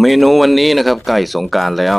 เมนูวันนี้นะครับใกล้สงการแล้ว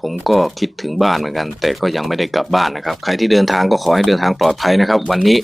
ผมก็คิดถึงบ้านเหมือนกัน แต่ก็ยังไม่ได้กลับบ้านนะครับ ใครที่เดินทางก็ขอให้เดินทางปลอดภัยนะครับ วันนี้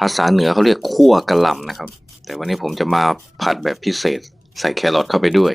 ภาษาเหนือเขาเรียกคั่วกระหล่ำนะครับ แต่วันนี้ผมจะมาผัดแบบพิเศษ ใส่แครอทเข้าไปด้วย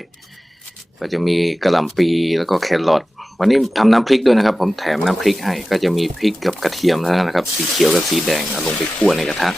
ก็จะมีกระหล่ำปีแล้วก็แครอทวันนี้ทำน้ำพริกด้วยนะครับ ผมแถมน้ำพริกให้ก็จะมีพริกกับกระเทียมเท่านั้นนะครับ สีเขียวกับสีแดงเอาลงไปคั่วในกระทะ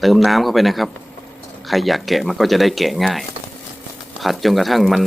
เติมน้ำเข้าไปนะครับ ใครอยากแกะมันก็จะได้แกะง่าย ผัดจนกระทั่งมัน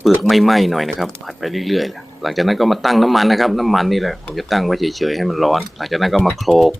เปลือกไม่ไหม้หน่อยนะครับ ผัดไปเรื่อยๆ หลังจากนั้นก็มาตั้งน้ำมันนะครับ น้ำมันนี่แหละผมจะตั้งไว้เฉยๆให้มันร้อน หลังจากนั้นก็มาโคลก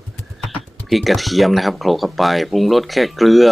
พริกกระเทียมนะครับ โคลกเข้าไปปรุงรสแค่เกลือ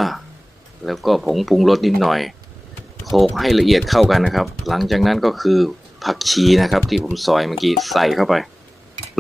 แล้วก็ผงปรุงรสนิดหน่อยโคลกให้ละเอียดเข้ากันนะครับ หลังจากนั้นก็คือผักชีนะครับ ที่ผมซอยเมื่อกี้ใส่เข้าไป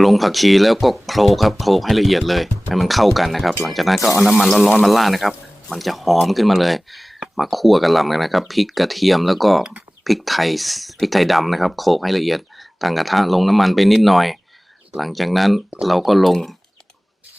ลงผักชีแล้วก็โคลกครับโคลกให้ละเอียดเลยให้มันเข้ากันนะครับ หลังจากนั้นก็เอาน้ำมันร้อนๆมารานะครับ มันจะหอมขึ้นมาเลย มาคั่วกระหล่ำกันนะครับพริกกระเทียมแล้วก็พริกไทยพริกไทยดำนะครับ โขลกให้ละเอียดตั้งกระทะลงน้ำมันไปนิดหน่อย หลังจากนั้นเราก็ลง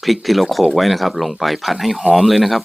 พริกที่เราโขลกไว้นะครับ ลงไปผัดให้หอมเลยนะครับ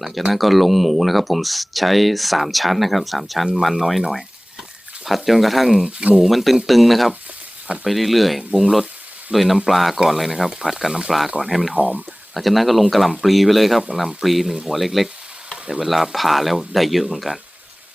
หลังจากนั้นก็ลงหมูนะครับ ผมใช้สามชั้นนะครับสามชั้นมันน้อยหน่อย ผัดจนกระทั่งหมูมันตึงๆนะครับ ผัดไปเรื่อยๆปรุงรสด้วยน้ำปลาก่อนเลยนะครับ ผัดกับน้ำปลาก่อนให้มันหอม หลังจากนั้นก็ลงกระหล่ำปลีไปเลยครับกระหล่ำปลีหนึ่งหัวเล็ก ๆ แต่เวลาผ่าแล้วได้เยอะเหมือนกัน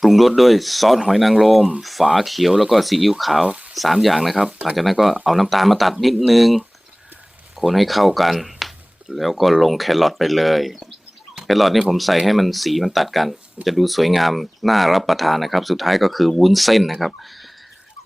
ปรุงรสด้วยซอสหอยนางรมฝาเขียวแล้วก็ซีอิ๊วขาวสามอย่างนะครับ หลังจากนั้นก็เอาน้ำตาลมาตัดนิดนึง คนให้เข้ากัน แล้วก็ลงแครอทไปเลยแครอทนี่ผมใส่ให้มันสีมันตัดกันมัน จะดูสวยงามน่ารับประทานนะครับ สุดท้ายก็คือวุ้นเส้นนะครับ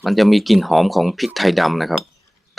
มันจะมีกลิ่นหอมของพริกไทยดำนะครับ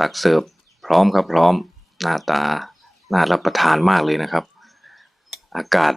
ตักเสิร์ฟพร้อมครับพร้อมหน้าตาน่ารับประทานมากเลยนะครับ อากาศ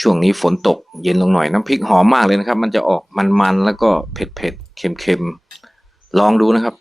ช่วงนี้ฝนตกเย็นลงหน่อยน้ำพริกหอมมากเลยนะครับ มันจะออกมันๆแล้วก็เผ็ดๆเค็มๆลองดูนะครับ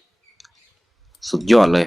สุดยอดเลย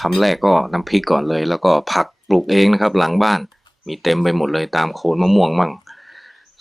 คำแรกก็น้ำพริกก่อนเลย แล้วก็ผักปลูกเองนะครับ หลังบ้านมีเต็มไปหมดเลยตามโคนมะม่วงมั่ง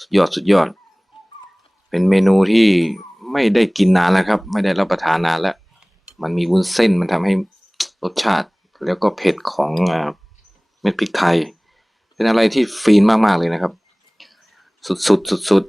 สุดยอดสุดยอด เป็นเมนูที่ไม่ได้กินนานแล้วครับ ไม่ได้รับประทานนานแล้ว มันมีวุ้นเส้นมันทำให้รสชาติแล้วก็เผ็ดของเม็ดพริกไทย เป็นอะไรที่ฟีนมากๆเลยนะครับ สุดๆสุด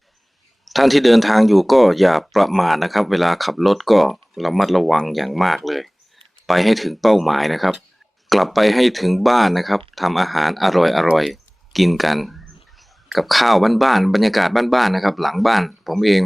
ๆท่านที่เดินทางอยู่ก็อย่าประมาทนะครับ เวลาขับรถก็ระมัดระวังอย่างมากเลย ไปให้ถึงเป้าหมายนะครับ กลับไปให้ถึงบ้านนะครับทำอาหารอร่อยๆกินกัน กับข้าวบ้านๆบรรยากาศบ้านๆนะครับ หลังบ้าน ผมเอง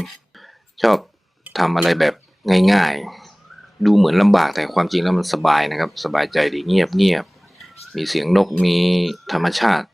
ชอบทำอะไรแบบง่ายๆ ดูเหมือนลำบากแต่ความจริงแล้วมันสบายนะครับ สบายใจดีเงียบเงียบๆมีเสียงนกมีธรรมชาติ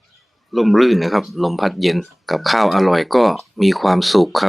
ร่มรื่นนะครับ ลมพัดเย็นกับข้าวอร่อยก็มีความสุขครับ